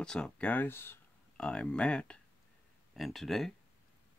What's up guys? I'm Matt and today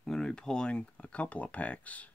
I'm going to be pulling a couple of packs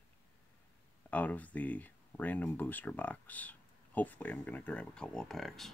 out of the random booster box. Hopefully I'm going to grab a couple of packs.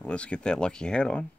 Let's get that lucky hat on.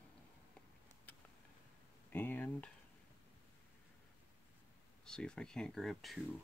And see if I can't grab two.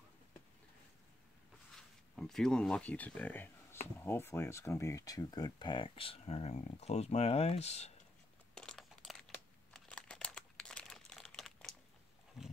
I'm feeling lucky today. So hopefully it's going to be two good packs. Alright, I'm going to close my eyes.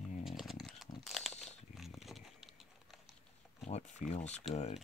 And let's see what feels good.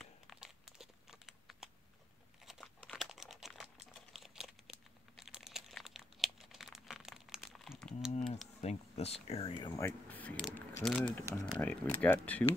Mm, I think this area might feel good. Alright, we've got two.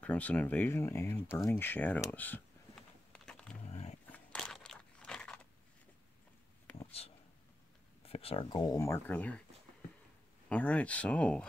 Crimson Invasion and Burning Shadows. Alright. Let's fix our goal marker there. Alright, so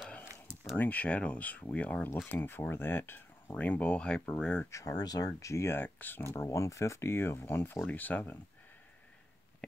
Burning Shadows. We are looking for that Rainbow Hyper Rare Charizard GX, number 150 of 147.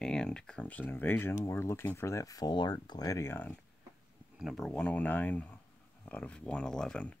And Crimson Invasion, we're looking for that Full Art Gladion, number 109 out of 111.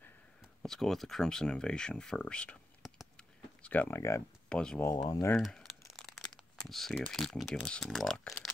Let's go with the Crimson Invasion first. It's got my guy Buzzwole on there. Let's see if he can give us some luck.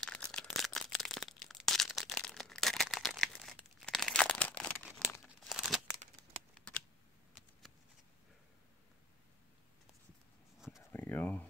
We go.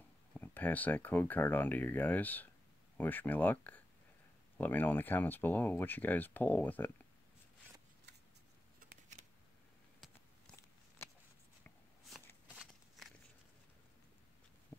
I'll pass that code card on to you guys. Wish me luck. Let me know in the comments below what you guys pull with it.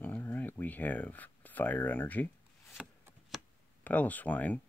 Alright, we have Fire Energy, Piloswine,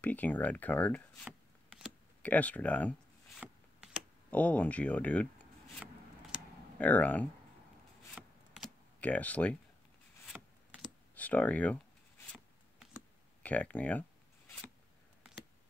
Peeking Red Card, Gastrodon, Alolan Geodude, Aron, Gastly, Staryu, Cacnea.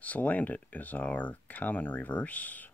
Salandit is our common reverse.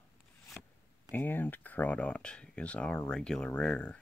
And Crawdaunt is our regular rare.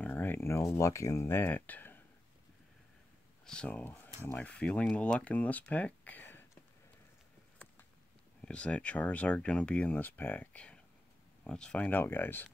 Alright, no luck in that. So, am I feeling the luck in this pack? Is that Charizard going to be in this pack? Let's find out, guys.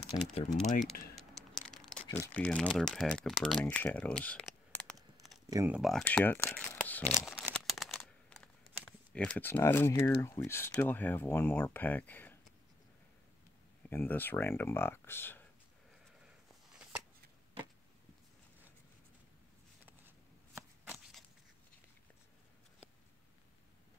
I think there might just be another pack of Burning Shadows in the box yet. So, if it's not in here, we still have one more pack in this random box.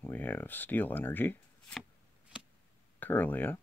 We have Steel Energy, Kirlia,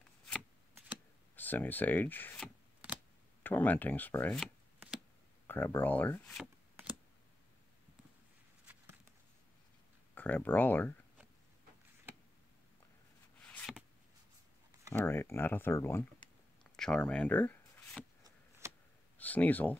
Simisage, Tormenting Spray, Crabrawler, Crabrawler. Alright, not a third one. Charmander, Sneasel,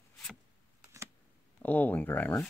Alolan Grimer,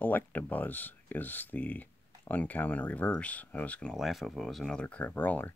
Electabuzz is the uncommon reverse. I was going to laugh if it was another Crabrawler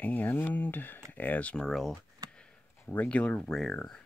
and Asmodee regular rare.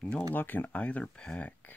No luck in either pack.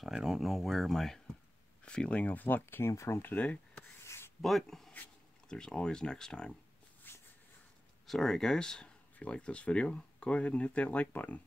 So I don't know where my feeling of luck came from today, but there's always next time. So alright guys, if you like this video, go ahead and hit that like button.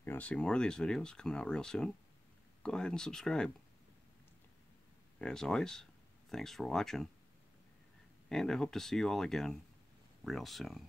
If you want to see more of these videos coming out real soon, go ahead and subscribe. As always, thanks for watching, and I hope to see you all again real soon.